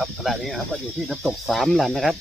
ครับขณะนี้นะครับก็อยู่ที่น้ำตกสามหลันนะครับ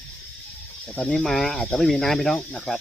แต่ตอนนี้มาอาจจะไม่มีน้ำพี่น้องนะครับ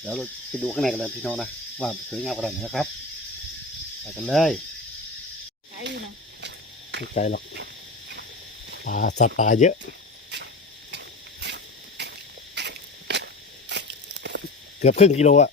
เดี๋ยวเราไปดูข้างในกันเลยพี่น้องนะว่าสวยงามขนาดไหนนะครับไปกันเลยใช่อยู่นะไม่ใจหรอกปลาสัตว์ป่าเยอะ เกือบครึ่งกิโลอะ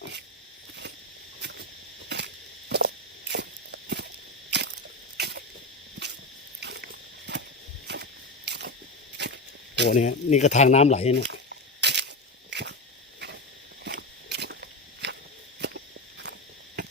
โอ้นี่นี่ก็ทางน้ำไหลเนี่ย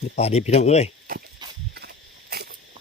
นี่ป่าดีพี่น้องเอ้ย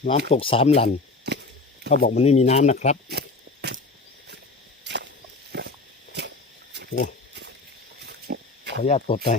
น้ำตกสามหลันเขาบอกมันไม่มีน้ำนะครับโอ้ขออนุญาตตดไป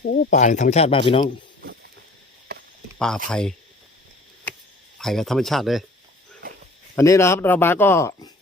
โอ้ป่าธรรมชาติมากพี่น้อง ป่าไผ่ไผ่แบบธรรมชาติเลย วันนี้นะครับเรามาก็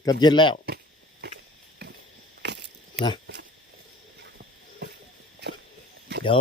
เกือบเย็นแล้ว นะ เดี๋ยว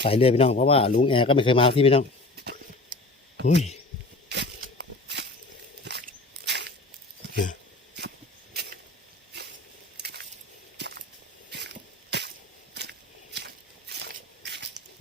ใส่เรือพี่น้อง เพราะว่าลุงแอร์ก็ไม่เคยมาที่พี่น้องอุ้ย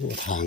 ดูทาง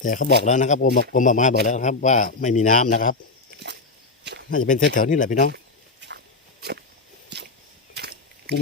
แต่เขาบอกแล้วนะครับกรมกรมป่าไม้บอกแล้วครับ ว่าไม่มีน้ำนะครับ น่าจะเป็นแถวๆนี้แหละพี่น้อง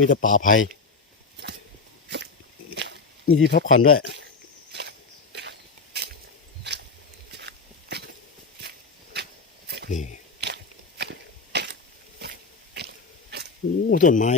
มีแต่ป่าไผ่มีที่พักผ่อนด้วย นี่โอ้ต้นไม้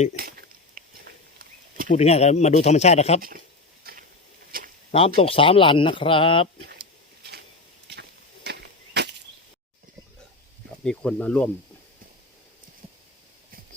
พูดง่ายๆกันมาดูธรรมชาตินะครับ น้ำตกสามหลันนะครับครับ มีคนมาร่วม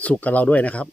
สุขกับเราด้วยนะครับ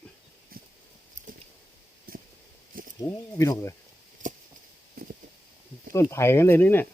โอ้พี่น้องเลยต้นไผ่กันเลยนี่เนี่ย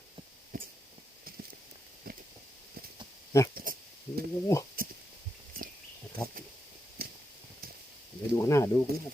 นะนะครับเดี๋ยวดูข้างหน้าดูข้างหน้า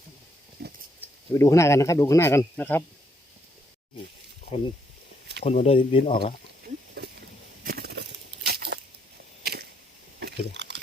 ไปดูข้างหน้ากันนะครับ ดูข้างหน้ากันนะครับ คนคนมาเดินดินออกแล้ว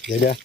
เดี๋ยวเดี๋ยว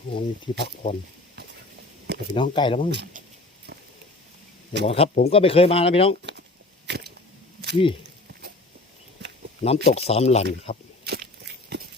โอ้ยที่พักผ่อนพี่น้องใกล้แล้วมั้งเดี๋ยวบอกครับ ผมก็ไม่เคยมานะพี่น้องนี่น้ำตกสามหลันครับ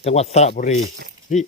จังหวัดสระบุรีนี่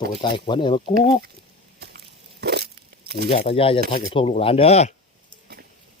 ตกใจขวัญเอ๋ยมากุ๊กปู่ย่าตายายอย่าทักอย่าทวงลูกหลานเด้อ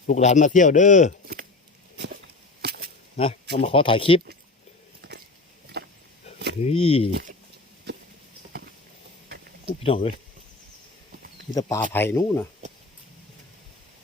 ลูกหลานมาเที่ยวเด้อนะเรามาขอถ่ายคลิป เฮ้ยกูพี่น้องเลยนี่แต่ป่าไผ่นู้นนะ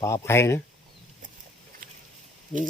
ป่าไผ่นะโอ้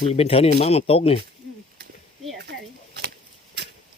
นี่เป็นแถวนี้มั้งมันตกนี่นี่อะแค่นี้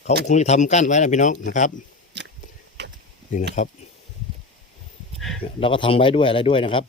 เขาคงจะทำกั้นไว้นะพี่น้องนะครับ นี่นะครับ เราก็ทำไว้ด้วยอะไรด้วยนะครับ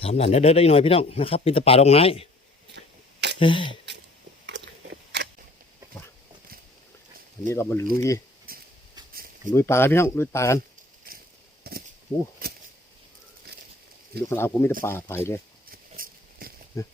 สามหลันเดินได้หน่อยพี่น้องนะครับมีแตป่าดอกไม้เฮ้ยวันนี้เรามาลุยลุยป่ากันพี่น้องลุยป่ากันโอ้ดูข้างหลังผมมีแต่ป่าไผ่เลยนะ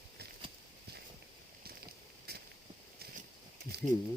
อื้อหือ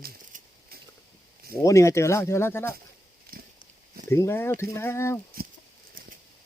โอ้นี่ไงเจอแล้วเจอแล้วเจอแล้ว ถึงแล้วถึงแล้ว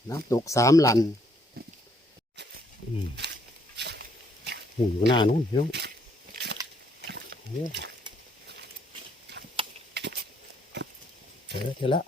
น้ำตกสามหลัน อืมโอ้อยู่ข้างหน้านู้นเดี๋ยวโอ้เจอเจอแล้ว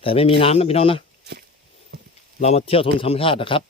แต่ไม่มีน้ำนะพี่น้องนะ เรามาเที่ยวชมธรรมชาตินะครับ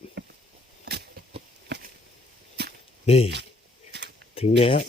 นี่ ถึงแล้ว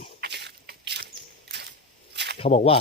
เขาบอกว่า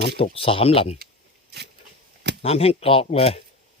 น้ำตกสามหลัน น้ำแห้งกรอกเลย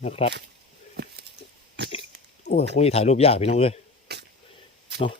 นะครับ อ้ยคงจะถ่ายรูปยากพี่น้องเลยเนาะ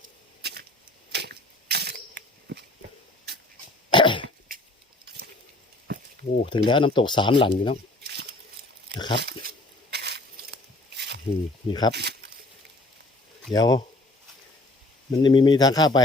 โอ้ถึงแล้วน้ำตกสามหลันพี่น้องนะครับนี่ครับ เดี๋ยว มันจะมีมีทางข้าไป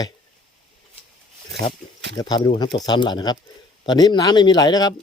ครับเดี๋ยวพาไปดูน้ำตกสามหลันนะครับ ตอนนี้น้ำไม่มีไหลนะครับ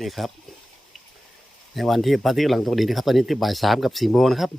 นี่ครับ ในวันที่พระอาทิตย์กำลังตกดินนะครับ ตอนนี้ที่บ่ายสามกับสี่โมงนะครับ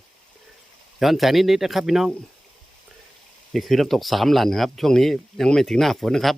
ย้อนแสงนิดๆนะครับพี่น้อง นี่คือน้ำตกสามหลันนะครับ ช่วงนี้ยังไม่ถึงหน้าฝนนะครับ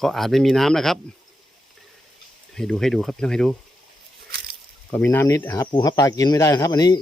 ก็อาจไม่มีน้ำนะครับ ให้ดูให้ดูครับพี่น้องให้ดู ก็มีน้ำนิดหาปูหาปลากินไม่ได้นะครับ อันนี้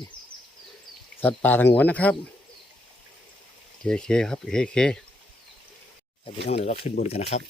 สัตว์ป่าทางหัวนนะครับเคเคครับเคเคพี่น้องเดี๋ยวเราขึ้นบนกันนะครับ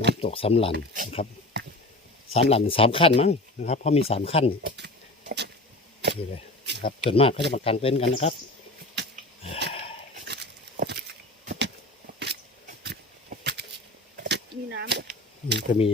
น้ำตกสามหลันนะครับสามหลันสามขั้นมั้งนะครับ เพราะมีสามขั้น นี่เลยนะครับส่วนมากเขาจะมากางเต็นท์กันนะครับมีน้อืมจะมี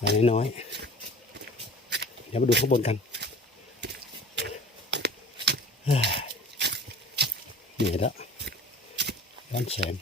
อะไรน้อยๆเดี๋ยวมาดูข้างบนกันเฮ้ยเหนื่อยแล้วร้อนแสง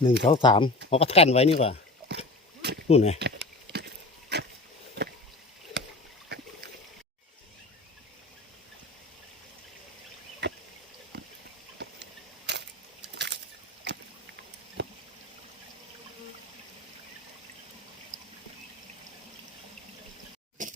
หนึ่งสองสามเขาก็กั้นไว้นี่กว่านู่นไง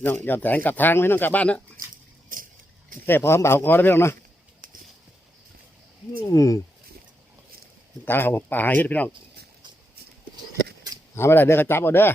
น้องยอมแสงกลับทางไม่ต้องกลับบ้านนะแค่พร้อมเบาคอแล้วพี่น้องนะอืมตาเขาปลาเฮ็ดพี่น้องหาไม่ได้เด้อกระจับเอาเด้อ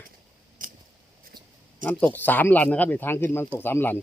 น้ำตกสามลันนะครับในทางขึ้นมันตกสามลัน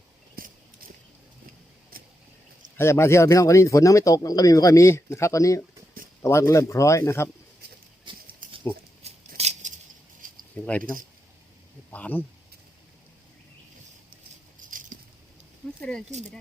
ใครอยากมาเที่ยวพี่น้องวันนี้ฝนยังไม่ตกก็มีไม่ค่อยมีนะครับ ตอนนี้ตะวันเริ่มคล้อยนะครับอ้เห็นอะไรพี่น้องป่านู้นำ มันเคยเดินขึ้นไปได้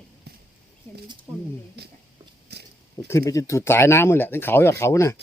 เห็นคนเดินขึ้นไป ขึ้นไปจนสุดสายน้ำมันแหละทั้งเขายอดเขาน่ะ